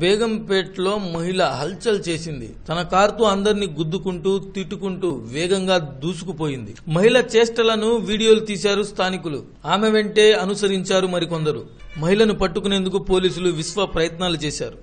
బేగంపేటలో మహిళ హల్చల్ చేసింది. తన కారుతో అందరినీ గుద్దుకుంటూ తిట్టుకుంటూ వేగంగా దూసుకుపోయింది. మహిళ చేష్టలను వీడియోలు తీశారు స్థానికులు. ఆమె వెంటే అనుసరించారు మరికొందరు. మహిళను పట్టుకునేందుకు పోలీసులు విశ్వ ప్రయత్నాలు చేశారు.